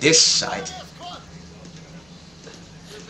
this side.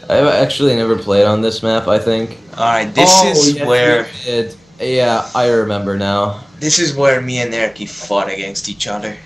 I've actually never played on this map. I think. Alright, this Oh, is yes, where we did. Yeah, I remember now. this is where me and Erky fought against each other.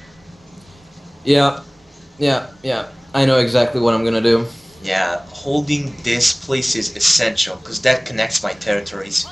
Yeah, yeah, yeah. I know exactly what I'm gonna do. Yeah, holding this place is essential because that connects my territories.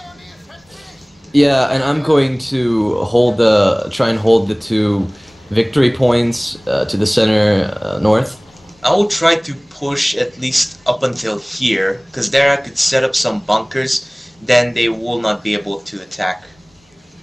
Yeah, and I'm going to hold the try and hold the two victory points uh, to the center uh, north. I will try to push at least up until here because there I could set up some bunkers. Then they will not be able to attack.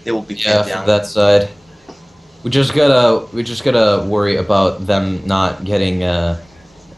They will be Yeah, down. from that side. We just gotta we just gotta worry about them not getting uh,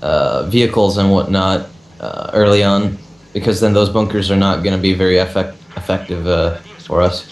uh, vehicles and whatnot uh, early on, because then those bunkers are not gonna be very effect- effective uh, for us.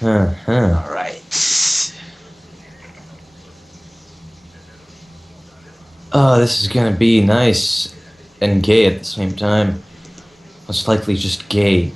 Huh, huh. All right. Oh, this is gonna be nice and gay at the same time. Most likely just gay.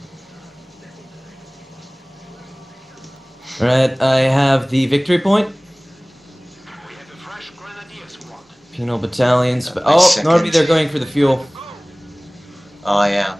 Alright, I have the victory point. We have a fresh grenadier squad. Penal battalions. But, oh, second. Norby, they're going for the fuel. Oh yeah.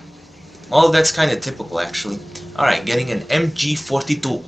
Well, that's kind of typical actually. All right, getting an MG42.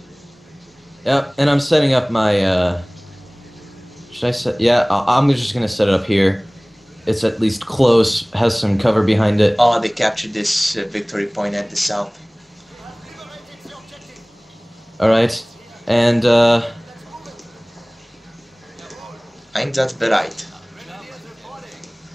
Yep, and I'm setting up my. Uh, should I set? Yeah, I'm just gonna set it up here. It's at least close, has some cover behind it. Oh, they captured this uh, victory point at the south. Alright, and uh, Einsatzbereit.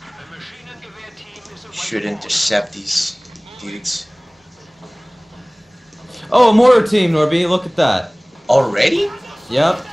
The Maschinengewehr team is away. Should intercept these oh, a mortar team, Norby, look at that. Already? Yep.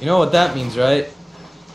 You know what that means, right?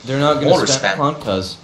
They're not gonna Mortar spam spam.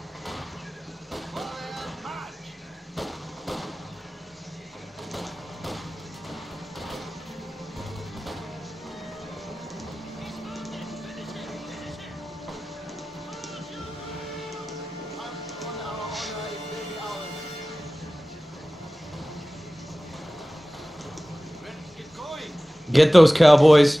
Get those cowboys.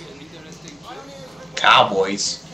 Cowboys.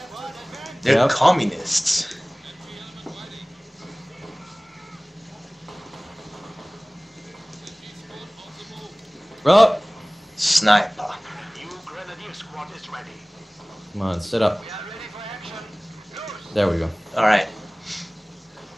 They're Yep. communists. Up. Sniper. New grenadier squad is ready. Come on, sit up. We are ready for action. Loose. There we go. Alright.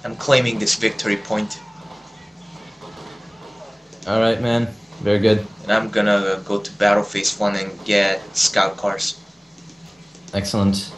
I'm claiming this victory point, All right, man. Very good. and I'm gonna go to battle phase one and get scout cars. Excellent.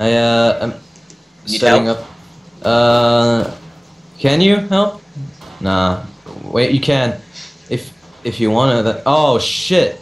I uh, am Need setting help? up. Uh, can you help? Nah. Wait, you can. If if you wanna. That, oh shit.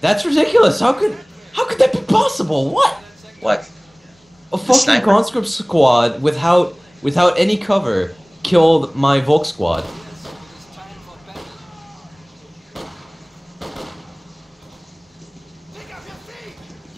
That's ridiculous. How could how could that be possible? What? What? A fucking conscript squad without without any cover killed my Volk squad.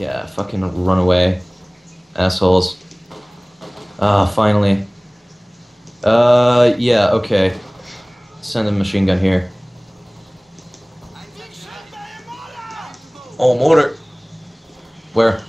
Yeah, fucking run away. Assholes. Ah, finally. Uh, yeah, okay. Send a machine gun here. Oh, mortar Where?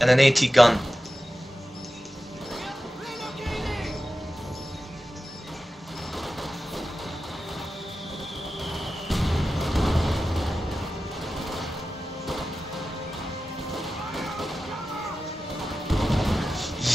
And an AT gun.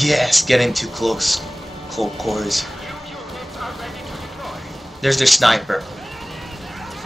Yes, getting too close. Close quarters. New units are ready to deploy. There's their sniper.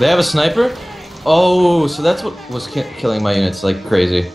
They have a sniper? Oh, so that's what was ki killing my units like crazy.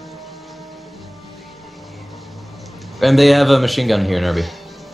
And they have a machine gun here, Norby.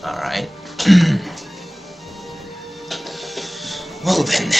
Alright. well then.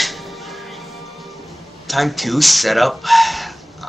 Time to set up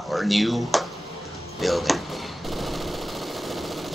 our new building.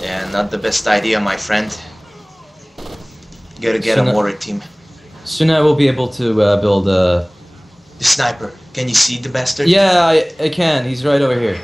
Yeah, not the best idea, my friend. You gotta get soon a mortar team. Soon I will be able to uh, build a... The sniper. Can you see the bastard? Yeah, I, I can. He's right over here.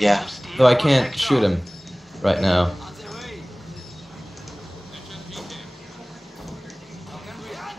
Yeah. Though I can't shoot him right now.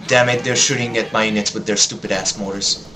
Damn it, they're shooting at my units with their stupid ass mortars.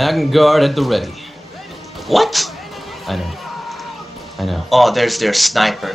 Magn Guard at the ready. What? I know. I know. Oh, there's their sniper.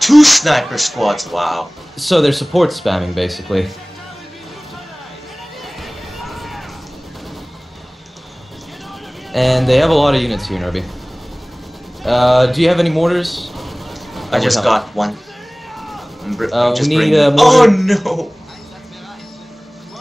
Two sniper squads, wow. So they're support spamming, basically. And they have a lot of units here, Norby. Uh, do you have any mortars? I just would got one. Uh, just we need, bringing- uh, Oh no!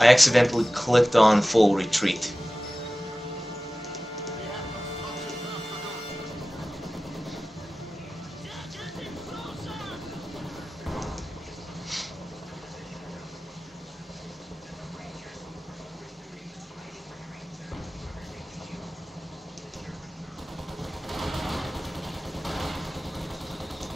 I accidentally clicked on full retreat.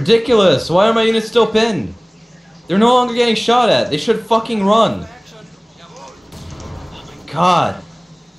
Ridiculous! Why are my units still pinned? They're no longer getting shot at. They should fucking run. God,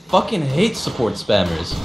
fucking hate support spammers.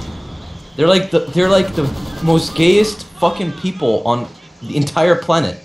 They're like the they're like the most gayest fucking people on the entire planet.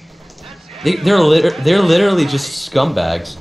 They they're they're literally just scumbags.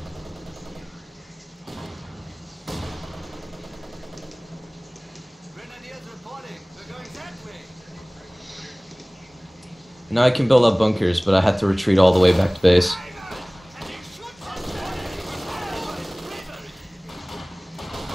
Now I can build up bunkers, but I have to retreat all the way back to base.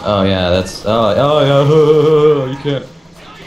Oh yeah, that's oh oh yeah you can't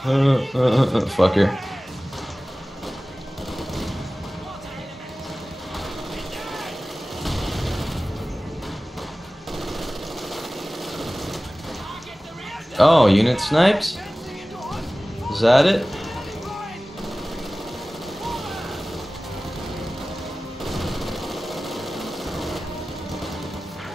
fucker. Oh, unit sniped? Is that it?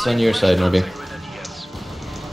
It's on your side, Norby.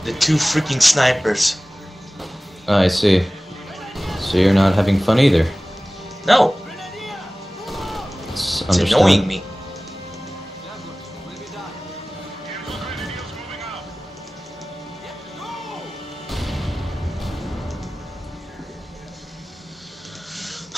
The two freaking snipers. Oh, I see. So you're not having fun either. No, It's, it's annoying me.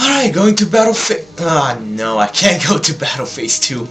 Alright, going to battle phase. Ah, no, I can't go to battle phase 2.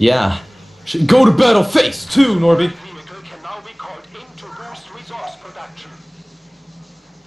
Yeah. Should go to battle phase two, Norby. Vehicle can now be called in to boost resource production.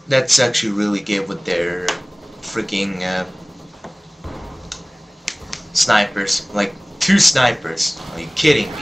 That's actually really good with their freaking uh, snipers. Like, two snipers. Are you kidding me?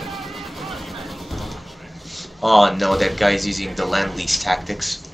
Oh no, that guy's using the Lend-Lease Tactics.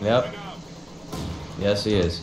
Yep. Yes, he is.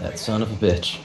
That son of a bitch.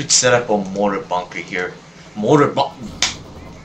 Should set up a mortar bunker here. Mortar bunker.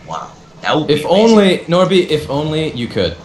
Wow, that would be If only, Norby, if only you could.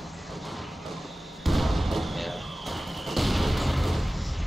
Yeah.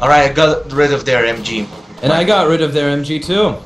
Alright, I got rid of their MG. And I got rid of their MG too.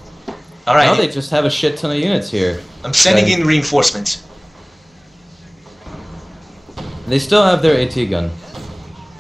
Alright, Now they just have a shit ton of units here. I'm sending in reinforcements. They still have their AT gun.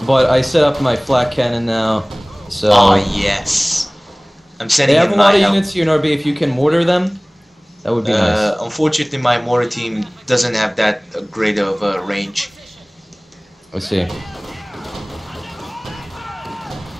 But I set up my flak cannon now, so... Oh yes. I'm they sending have in a lot of help. units here, Norby. If you can mortar them, that would be Uh, nice. unfortunately, my mortar team doesn't have that great of uh, range. Let's see.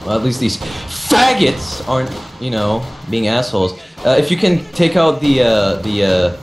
Well, at least these faggots aren't, you know, being assholes. Uh, if you can take out the, uh, the, uh,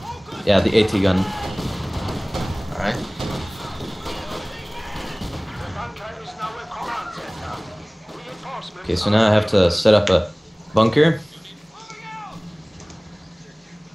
yeah, the AT gun. Alright. The bunker is now a command center. Reinforcements Okay, so now I have to set up a bunker.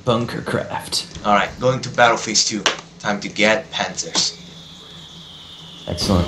Bunker craft. Alright, going to battle phase 2. Time to get panzers. Excellent.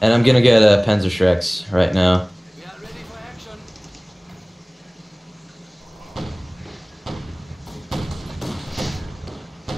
And I'm gonna get a uh, Panzerschrecks right now.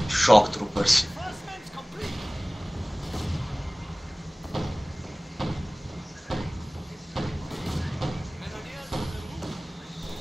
Shock troopers.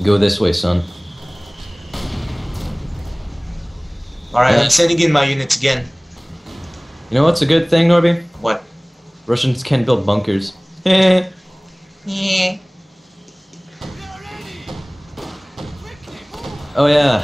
Go this way, son. Alright, Yeah. I'm sending in my units again. You know what's a good thing, Norby? What? Russians can build bunkers. Yeah. Oh yeah,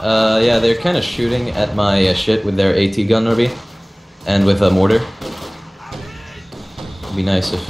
uh, yeah. They're kind of shooting at my uh, shit with their AT gun, Norby, and with a mortar. It'd be nice if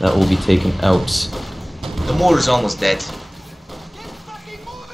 that will be taken out. The mortar's almost dead.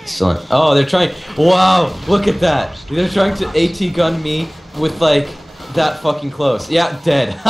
Excellent. Oh, they're trying. Wow, look at that. They're trying to AT gun me with like that fucking close. Yeah, dead.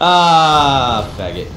ah, faggot.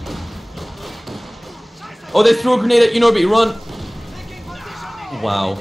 Oh, they threw a grenade at you, Norby. Run. Wow.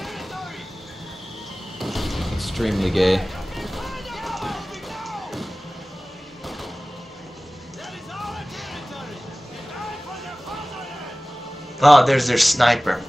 Extremely gay. Oh, there's their sniper.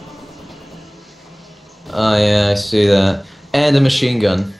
Oh yeah, I see that. And a machine gun.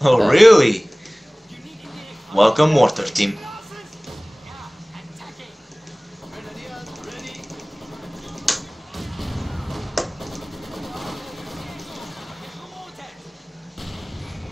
Oh, Yeah. really? Welcome, mortar team.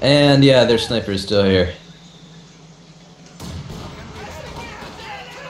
And yeah, their sniper's still here.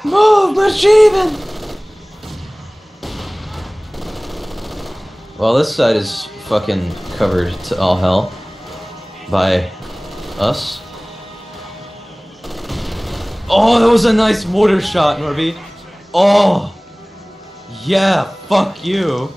Move, machine! Well, this side is fucking covered to all hell by us. Oh, that was a nice mortar shot, Norby. Oh, yeah, fuck you.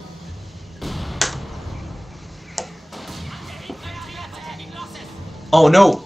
Oh no!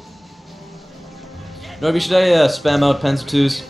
Norby, should I uh, spam out Panzer twos?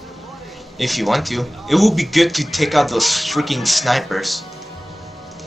If you want to. It would be good to take out those freaking snipers.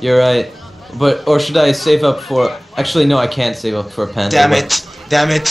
You're right. But or should I save up for? Actually, no, I can't save up for a Panther. Damn it! Damn it!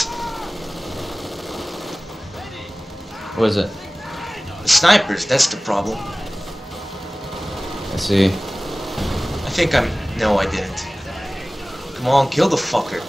What is it? The snipers, that's the problem. I see. I think I'm... No, I didn't. Come on, kill the fucker.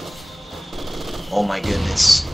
Oh my goodness.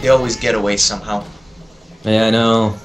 They always get away somehow. Yeah, I know.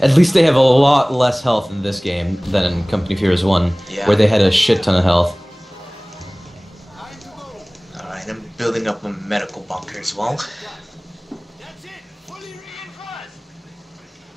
At least they have a lot less health in this game than in Company of Heroes One, Yeah. where they had a shit ton of health. As well.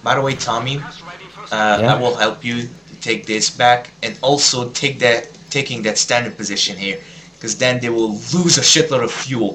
By the way, Tommy, uh, Yeah? I will help you to take this back and also take that taking that standard position here. Because then they will lose a shitload of fuel.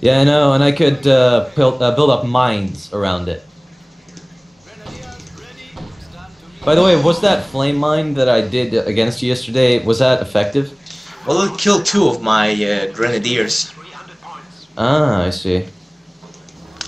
Yeah, I know, and I could uh, build uh, build up mines around it. By the way, was that flame mine that I did against you yesterday? Was that effective? Well, it killed two of my uh, grenadiers. Ah, I see.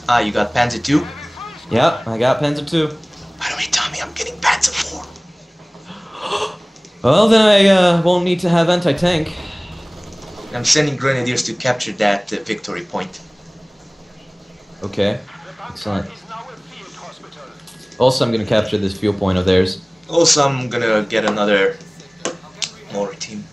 Ah, you got Panzer 2? Yep, I got Panzer two. By the way, Tommy, I'm getting Panzer 4. Well, then I uh, won't need to have anti-tank. I'm sending grenadiers to capture that uh, victory point. Okay, excellent. Also, I'm gonna capture this fuel point of theirs. Also, I'm gonna get another mortar team.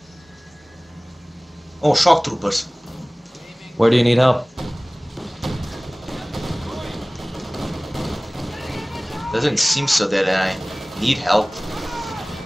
Oh, shock troopers. Where do you need help? Doesn't seem so that I need help.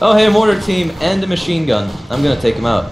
Oh, hey, mortar team and a machine gun. I'm gonna take him out.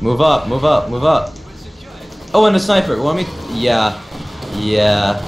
Move up, move up, move up. Oh, and a sniper. Want me? Yeah, yeah,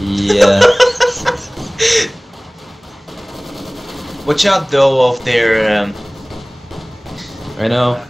yeah. Watch out though of their um, I know.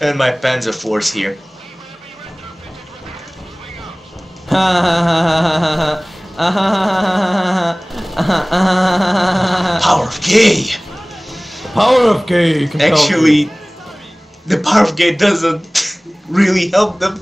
And my Panzer force here. Power of gay. Power of gay. Actually, the power of gay doesn't really help them,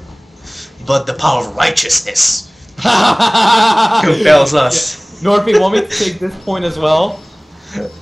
but the power of righteousness compels us. Norby, want me to take this point as well?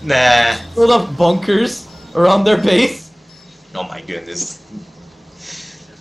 Nah. Build up bunkers around their base. Oh my goodness.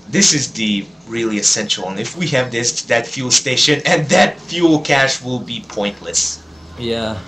This is the really essential one. If we have this, that fuel station, and that fuel cache will be pointless. Yeah.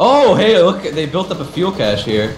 Oh, hey, look, they built up a fuel cache here.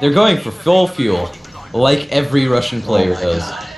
They're going for full fuel, like every Russian player oh does. god.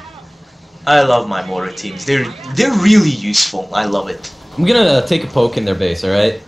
I love my mortar teams. They're they're really useful. I love it. I'm gonna uh, take a poke in their base, alright?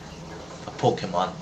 A Pokemon.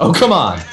Oh, come on!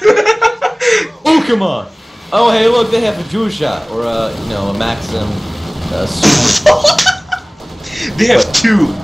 oh, come on! Oh, hey, look, they have a Dushka, or a, you know, a Maxim. Uh, super- they have two.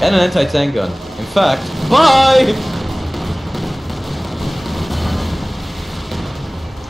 and an anti-tank gun. In fact, bye.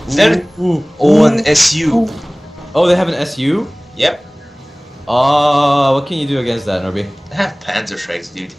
Is that Ooh, oh, an ooh. SU? Oh, they have an SU. Yep. Oh, what can you do against that, Norby? I have Panzerschrecks, dude.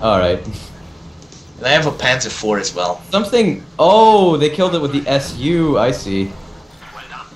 All right. And I have a Panzer IV as well. Something. Oh, they killed it with the SU. I see. Well done.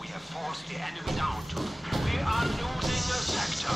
We have forced the enemy down to. We are losing a sector.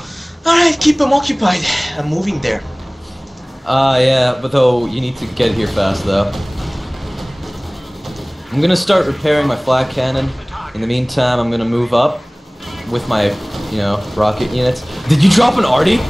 Alright, keep them occupied. I'm moving there. Ah, yeah, but though you need to get here fast, though. I'm gonna start repairing my flak cannon. In the meantime, I'm gonna move up with my, you know, rocket units. Did you drop an arty? Nah.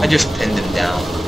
I just pinned him down.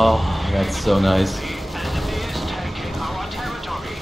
Oh, that's so nice. The enemy is taking our territory.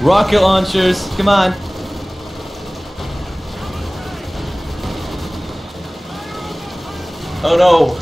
Rocket launchers, come on. Oh no!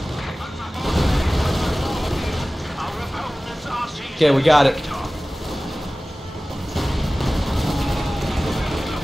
Our opponents are seizing Okay, we got it.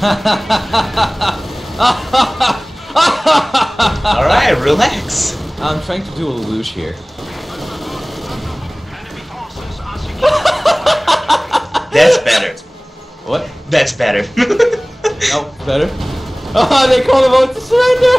Alright, relax. I'm trying to do a Lelouch here. That's better. What? That's better. Oh, better. Oh, they called him out to surrender.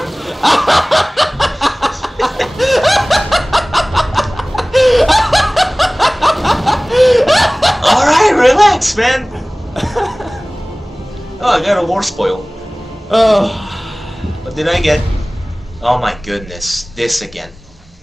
Alright, relax, man. Oh, I got a war spoil. Oh. What did I get? Oh my goodness, this again.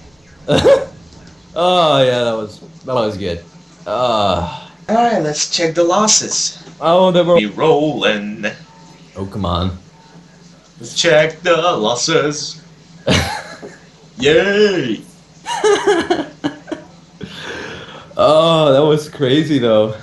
oh yeah, that was that was good. Uh, Alright, let's check the losses. oh, they were. Be rolling. Oh come on. Let's check the losses. Yay! oh, that was crazy though.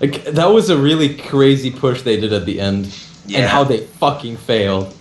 Like that was a really crazy push they did at the end, and how they fucking failed.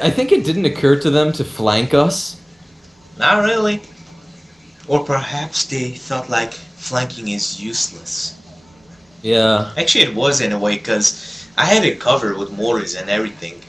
I think it didn't occur to them to flank us. Not really. Or perhaps they thought like flanking is useless. Yeah. Actually, it was in a way because I had it covered with mortars and everything.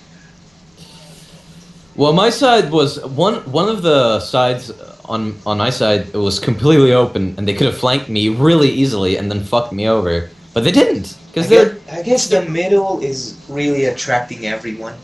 Well, my side was one one of the sides on on my side it was completely open, and they could have flanked me really easily and then fucked me over, but they didn't because they're guess, I guess the middle is really attracting everyone.